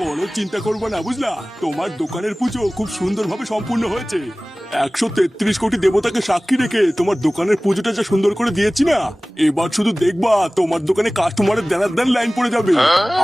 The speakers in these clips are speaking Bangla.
কোনো চিন্তা করব না বুঝলা? তোমার দোকানের পুজো খুব সুন্দরভাবে সম্পূর্ণ হয়েছে। একশো তেত্রিশ কোটি দেবতাকে সাক্ষী রেখে তোমার দোকানের পুজোটা যা সুন্দর করে দিয়েছি না এবার শুধু দেখবা তোমার দোকানে কাস্টমারের দেনার দেন লাইন পড়ে যাবে।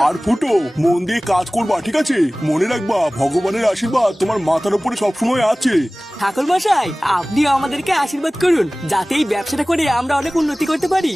আর ফুটো মন দিয়ে কাজ করবা ঠিক আছে? মনে রাখবা ভগবানের আশীর্বাদ তোমার মাথার উপরে সবসময় আছে। ঠাকুর মশাই আপনিও আমাদেরকে আশীর্বাদ করুন যাতে এই ব্যবসাটা করে আমরা অনেক উন্নতি করতে পারি।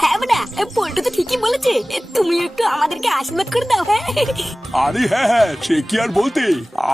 হ্যাঁ বেটা পল্টু তো বলেছে? তুমি একটু আমাদেরকে আশীর্বাদ করে দাও হ্যাঁ? আরে হ্যাঁ হ্যাঁ সে কি আর বলতে?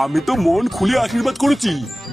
আমি তো মন খুলে আশীর্বাদ করেছি।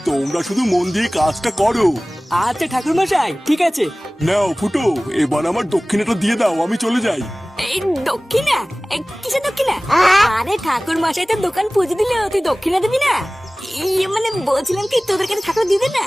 তোমরা শুধু মন দিয়ে কাজটা করো। আচ্ছা ঠাকুর মশাই ঠিক আছে। নাও ফুটো এবার আমার দক্ষিণাটা দিয়ে দাও আমি চলে যাই। এই দক্ষিণা? কিসে দক্ষিণা? আরে ঠাকুর মশাই তো দোকান পুজো দিলে তুই দক্ষিণা দিবি না? ইয়ে মানে বলছিলাম কি তোদের কাছে ঠাকুর দিবে না?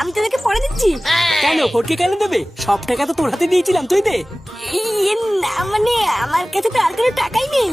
আমি তোদেরকে পরে দিচ্ছি। কেন ফটকে কেন দেবে? সব টাকা তো তোর হাতে দিয়েছিলাম তুই দে। ইয়ে না আমার কাছে তো আর কোনো টাকাই নেই।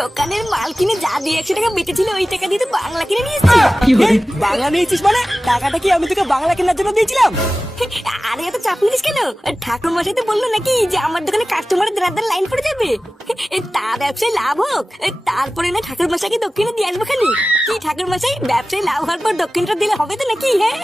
দোকানের মাল কিনে যা দিয়ে একশো টাকা বেঁচেছিল ওই টাকা দিয়ে তো বাংলা কিনে নিয়ে এসেছি। এই, বাংলা নিয়েছিস মানে? টাকাটা কি আমি তোকে বাংলা কেনার জন্য দিয়েছিলাম? আরে এত চাপ নিস কেন? ঠাকুর মশাই তো বলল নাকি যে আমার দোকানে কাস্টমারের দেড় লাইন পড়ে যাবে। এ, তা ব্যবসায় লাভ হোক। তারপরে না ঠাকুর মশাইকে দক্ষিণে দিয়ে আসব খালি। কি ঠাকুর মশাই ব্যবসায় লাভ হওয়ার পর দক্ষিণটা দিলে হবে তো নাকি? হ্যাঁ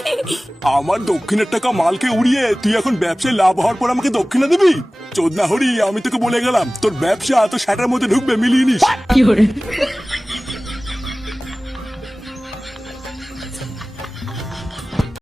আমার দক্ষিণের টাকা মালকে উড়িয়ে তুই এখন ব্যবসায় লাভ হওয়ার পর আমাকে দক্ষিণা দিবি? চোদনা হরি আমি তোকে বলে গেলাম তোর ব্যবসা তো শাটার মধ্যে ঢুকবে মিলিয়ে নিস। কি